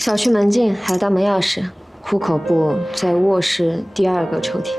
小区门禁还有大门钥匙，户口簿在卧室第二个抽屉。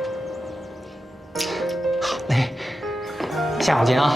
好嘞，下午见啊。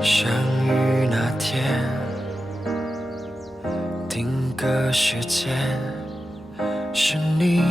相遇那天，定格时间，是你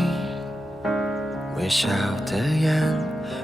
微笑的眼，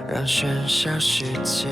让喧嚣世界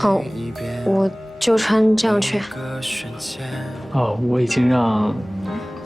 哦退一遍。我就穿这样去。个瞬间，哦，我已经让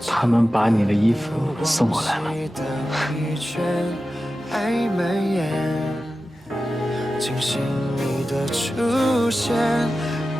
他们把你的衣服送过来了。爱蔓延，惊醒你的出现，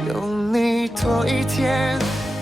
有你多一天，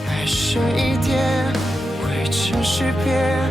爱深一点，会成诗篇，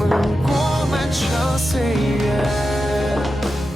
吻过漫长岁月，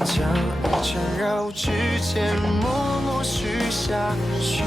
将爱缠绕指尖，默默许下誓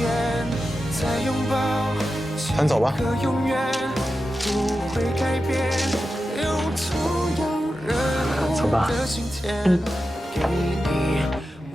言，再拥抱。咱走吧个永远不会改变，用同样热走吧的今天，给你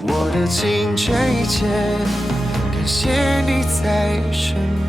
我的尽这一切，感谢你在身边。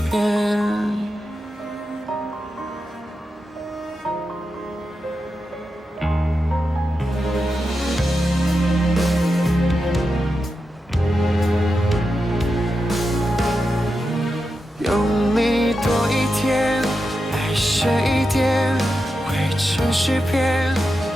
会成诗篇，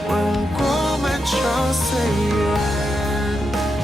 吻过漫长岁月，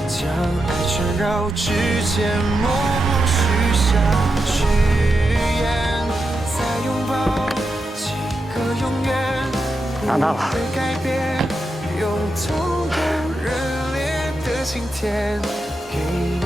将爱缠绕指尖，默默许下誓言，再拥抱几个永远，不会改变，用同样热烈的今天，给你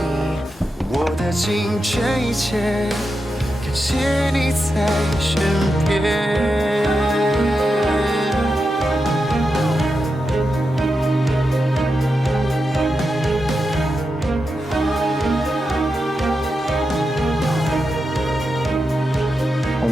我的尽这一切，感谢你在身边。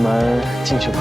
们进去吧。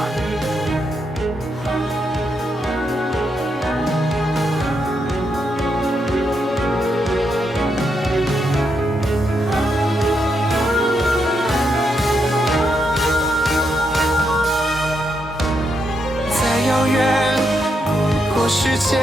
再遥远，过时间，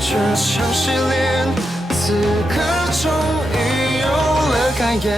这场失恋，此刻终于有了改言。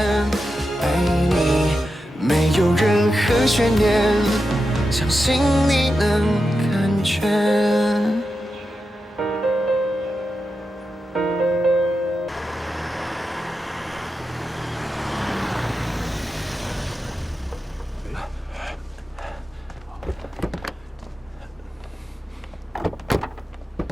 爱你没有任何悬念，相信你能感觉。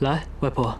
来，外婆。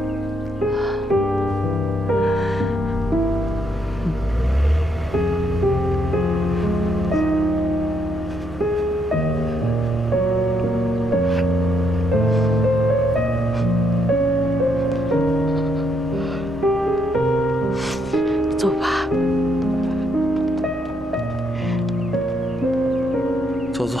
坐坐，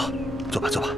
坐吧坐吧。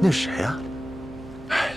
那是谁呀？哎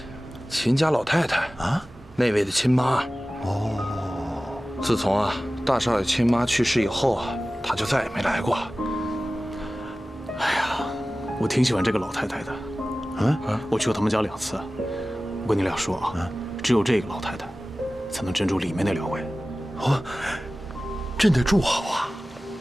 秦家老太太啊，那位的亲妈。哦，自从啊大少爷亲妈去世以后啊，她就再也没来过。哎呀我挺喜欢这个老太太的。嗯我去过他们家两次。我跟你俩说啊，只有这个老太太，才能镇住里面那两位。哦，镇得住好啊！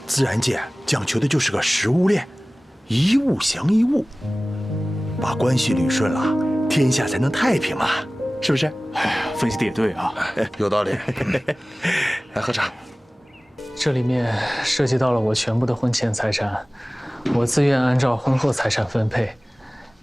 自然界讲求的就是个食物链，一物降一物，把关系捋顺了，天下才能太平嘛，是不是？哎呀，分析的也对啊。哎，有道理。来喝茶。这里面涉及到了我全部的婚前财产，我自愿按照婚后财产分配。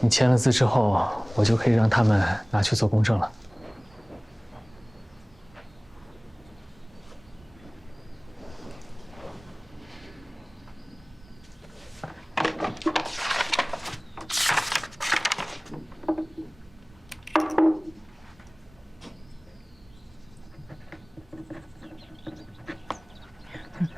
你签了字之后，我就可以让他们拿去做公证了。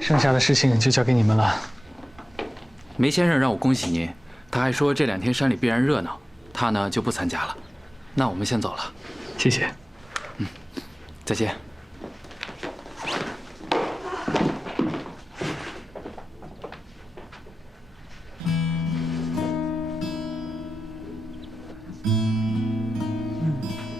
剩下的事情就交给你们了。梅先生让我恭喜您，他还说这两天山里必然热闹，他呢就不参加了。那我们先走了，谢谢。嗯，再见。